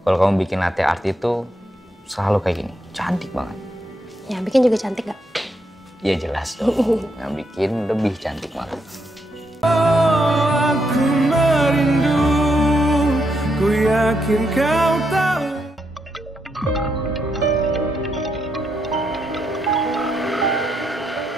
Kalau kamu bikin latte art itu selalu kayak gini, cantik banget. Ya, bikin juga cantik gak? Ya jelas dong, yang bikin lebih cantik malah. Aku merindu, ku yakin kau tahu.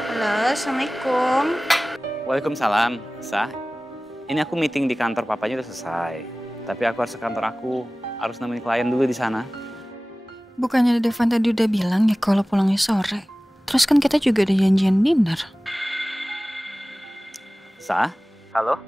Halo, Assalamualaikum. Waalaikumsalam, Sah. Ini aku meeting di kantor papanya udah selesai. Tapi aku harus ke kantor aku, harus nemenin klien dulu di sana. Bukannya Devan tadi udah bilang ya kalau pulangnya sore. Terus kan kita juga ada janjian dinner. Sah? Halo?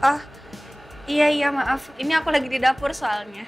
Oh, iya iya maaf. Ini aku lagi di dapur soalnya.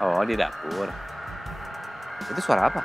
Oh, di dapur. Itu suara apa?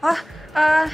Oh, eh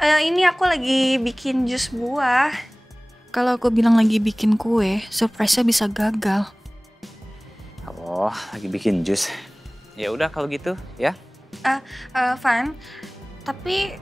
eh, ini aku lagi bikin jus buah. Kalau aku bilang lagi bikin kue, surprise-nya bisa gagal. Oh, lagi bikin jus. Ya udah kalau gitu, ya. Eh, Van, tapi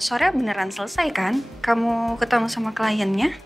sore beneran selesai kan? Kamu ketemu sama kliennya?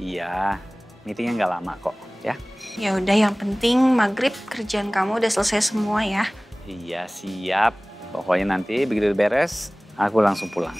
Iya, meetingnya nggak lama kok, ya. Ya udah, yang penting maghrib kerjaan kamu udah selesai semua ya. Iya, siap. Pokoknya nanti begitu beres, aku langsung pulang.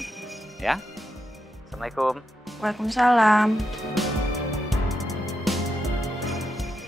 Ya? Assalamualaikum. Waalaikumsalam.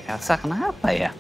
Elsa kenapa ya?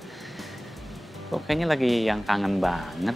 Kok kayaknya lagi yang kangen banget.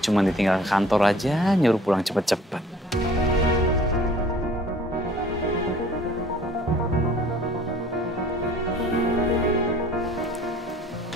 Cuma ditinggal ke kantor aja, nyuruh pulang cepet-cepet.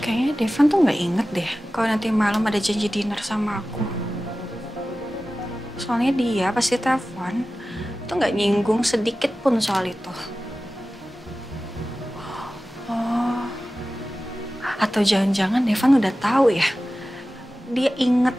Kayaknya Devan tuh nggak inget deh kalau nanti malam ada janji dinner sama aku. Soalnya dia pasti telepon tuh nggak nyinggung sedikit pun soal itu. Atau jangan-jangan Devan udah tahu ya? Dia inget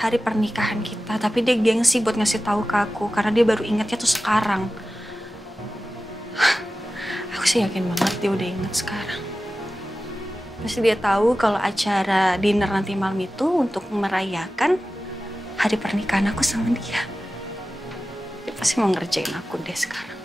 hari pernikahan kita, tapi dia gengsi buat ngasih tahu ke aku karena dia baru ingetnya tuh sekarang. Aku sih yakin banget dia udah inget sekarang. Pasti dia tahu kalau acara dinner nanti malam itu untuk merayakan hari pernikahan aku sama dia. Dia pasti mau ngerjain aku deh sekarang.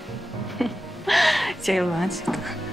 Jahil banget sih.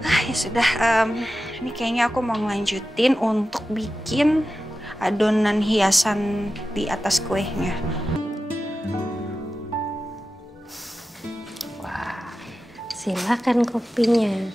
Ah, ya sudah, em, ini kayaknya aku mau ngelanjutin untuk bikin adonan hiasan di atas kuenya. Silakan kopinya.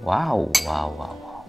Wow, wow, wow, wow.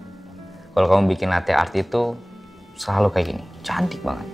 Kalau kamu bikin latte art itu selalu kayak gini, cantik banget.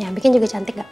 Ya, bikin juga cantik gak?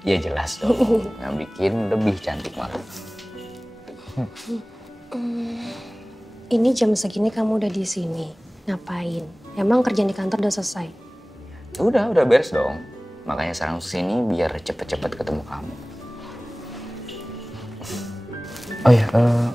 Ya jelas dong, yang bikin lebih cantik malah. Ini jam segini kamu udah di sini. Ngapain? Emang kerjaan di kantor udah selesai? Udah, udah beres dong. Makanya sekarang ke sini biar cepet-cepet ketemu kamu. Oh ya, eh,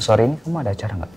sore ini kamu ada acara nggak?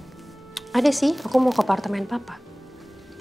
Ada sih, aku mau ke apartemen papa.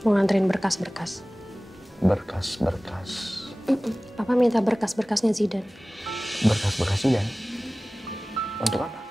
Mau nganterin berkas-berkas. Berkas-berkas. Papa minta berkas-berkasnya Zidan. Berkas-berkas dan Untuk apa?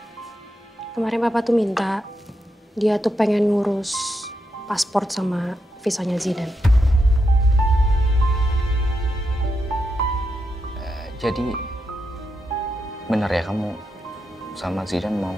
Kemarin papa tuh minta dia tuh pengen ngurus paspor sama visanya Zidan. Eh, jadi, benar ya kamu sama Zidan mau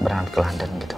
berangkat ke London gitu?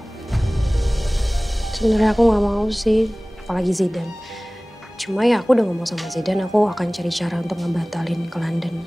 Sebenarnya aku nggak mau sih, apalagi Zidan. Cuma ya aku udah ngomong sama Zidan, aku akan cari cara untuk ngebatalin ke London.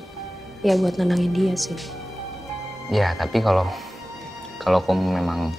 Ya buat nenangin dia sih. Ya, tapi kalau kalau kamu memang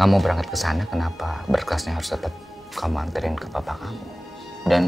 nggak mau berangkat ke sana, kenapa berkasnya harus tetap kamu anterin ke papa kamu? Dan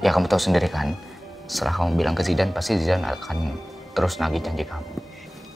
ya kamu tahu sendiri kan, setelah kamu bilang ke Zidan, pasti Zidan akan terus nagih janji kamu.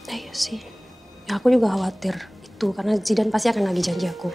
Nah, iya sih. Ya aku juga khawatir itu karena Zidan pasti akan lagi janji aku.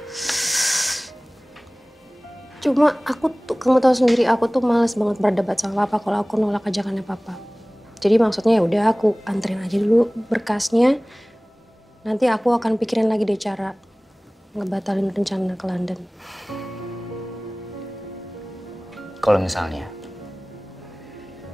Cuma aku tuh, kamu tahu sendiri aku tuh males banget berdebat sama papa kalau aku nolak ajakannya papa. Jadi maksudnya ya udah aku anterin aja dulu berkasnya. Nanti aku akan pikirin lagi deh cara ngebatalin rencana ke London. Kalau misalnya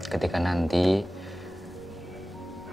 ketika nanti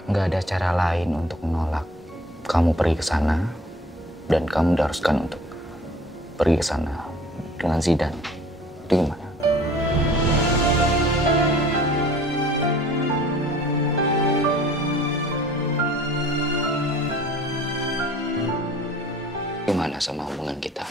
nggak ada cara lain untuk menolak kamu pergi ke sana dan kamu diharuskan untuk pergi ke sana dengan Zidan, itu gimana? Gimana? sama hubungan kita?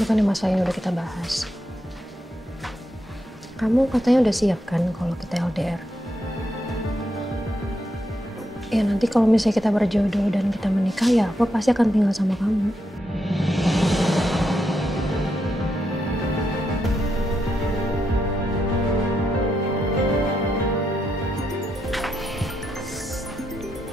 Bukannya masalah ini udah kita bahas. Kamu katanya udah siap kan kalau kita LDR? Ya nanti kalau misalnya kita berjodoh dan kita menikah ya aku pasti akan tinggal sama kamu.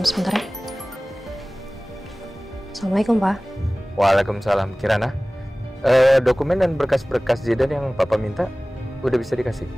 Nelfon sebentar ya. Assalamualaikum, Pak. Waalaikumsalam. Kirana, eh, dokumen dan berkas-berkas Zidan yang Papa minta udah bisa dikasih?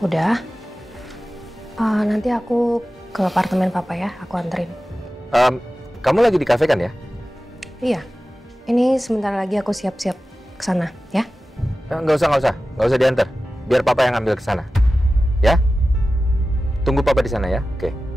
Udah. Ah, nanti aku ke apartemen Papa ya, aku anterin. Em, kamu lagi di kafe kan ya? Iya. Ini sebentar lagi aku siap-siap ke sana, ya. Eh, Nggak usah, nggak usah. Nggak usah diantar. Biar Papa yang ambil ke sana. Ya? Tunggu Papa di sana ya. Oke.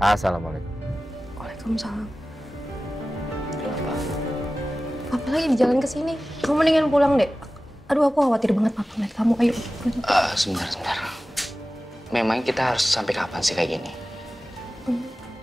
Assalamualaikum. Waalaikumsalam. Papa lagi di jalan ke sini. Kamu mendingan pulang deh. Aduh, aku khawatir banget Papa ngeliat kamu. Ayo. Eh, sebentar, sebentar. Memang kita harus sampai kapan sih kayak gini?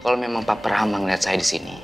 Kalau memang Papa Rama ngeliat saya di sini,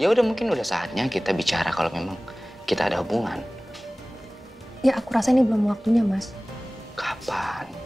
ya udah mungkin udah saatnya kita bicara kalau memang kita ada hubungan. Ya, aku rasa ini belum waktunya, Mas. Kapan?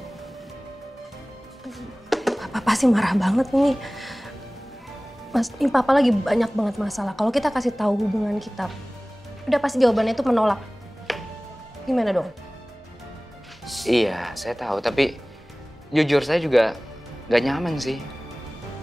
Papa pasti marah banget nih. Mas, ini Papa lagi banyak banget masalah. Kalau kita kasih tahu hubungan kita, udah pasti jawabannya itu menolak. Gimana dong? Iya, saya tahu. Tapi jujur saya juga gak nyaman sih.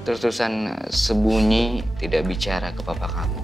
Terus-terusan eh, sembunyi, tidak bicara ke papa kamu.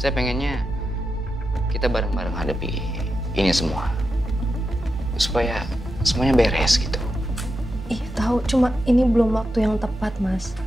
Saya pengennya kita bareng-bareng hadapi ini semua. Supaya semuanya beres gitu. Iya tahu, cuma ini belum waktu yang tepat, Mas.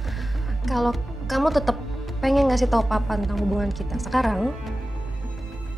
Kalau kamu tetap pengen ngasih tahu Papa tentang hubungan kita sekarang,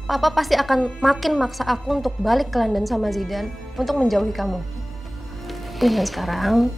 Papa pasti akan makin maksa aku untuk balik ke London sama Zidan untuk menjauhi kamu. Dengan sekarang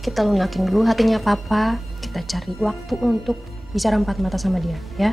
kita lunakin dulu hatinya Papa, kita cari waktu untuk bicara empat mata sama dia, ya.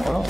Tolong.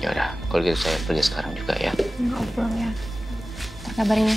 Ya udah, kalau gitu saya pergi sekarang juga ya. Nggak pulang ya. Ntar kabarin ya.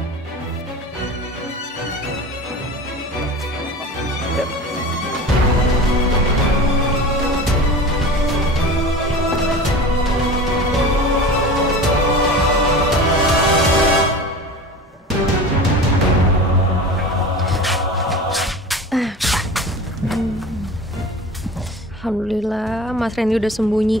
Mas Randy udah sembunyi.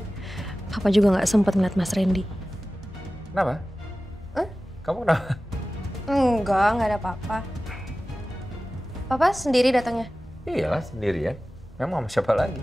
Papa juga nggak sempat ngeliat Mas Randy. Kenapa? Eh? Kamu kenapa? Enggak, nggak ada apa-apa. Papa sendiri datangnya? Iyalah sendirian. Memang sama siapa lagi?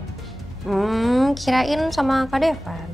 Hmm, kirain sama Kak Devan.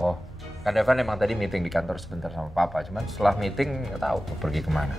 Oh, Kak Devan emang tadi meeting di kantor sebentar sama Papa. Cuman setelah meeting nggak tahu mau pergi ke mana.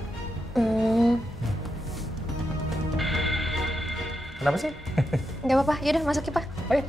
Hmm, Kenapa sih? nggak apa-apa. Yaudah, masuk ya, Pak. Ayo.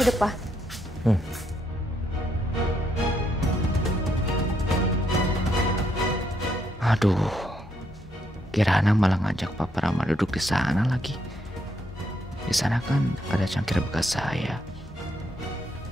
Duduk, Pak. Aduh, Kirana malah ngajak Papa Rama duduk di sana lagi. Di sana kan ada cangkir bekas saya.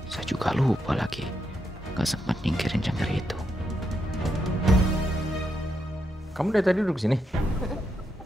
Saya juga lupa lagi. Gak sempat nyingkirin cangkir itu. Kamu dari tadi duduk sini?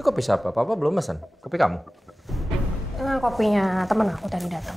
Ini kopi siapa? Papa belum pesan. Kopi kamu? Nah, kopinya temen aku tadi datang.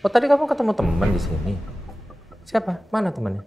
Oh tadi kamu ketemu teman di sini. Siapa? Mana temannya?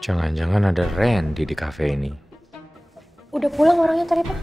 Jangan-jangan ada Randy di kafe ini. Udah pulang orangnya tadi, Pak?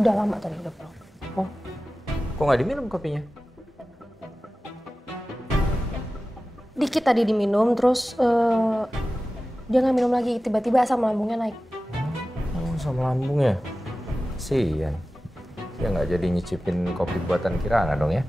Udah lama tadi udah pulang. Oh, kok nggak diminum kopinya? Dikit tadi diminum, terus eh, dia nggak minum lagi. Tiba-tiba asam lambungnya naik. Oh, sama lambung ya? Sian. Ya nggak jadi nyicipin kopi buatan Kirana dong ya?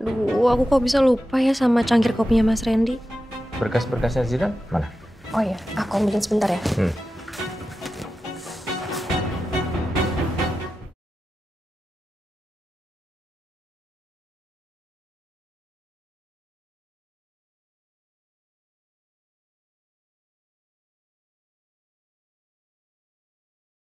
Aduh, aku kok bisa lupa ya sama cangkir kopinya Mas Randy. Berkas-berkasnya Zidan mana? Oh iya, aku ambilin sebentar ya. Hmm.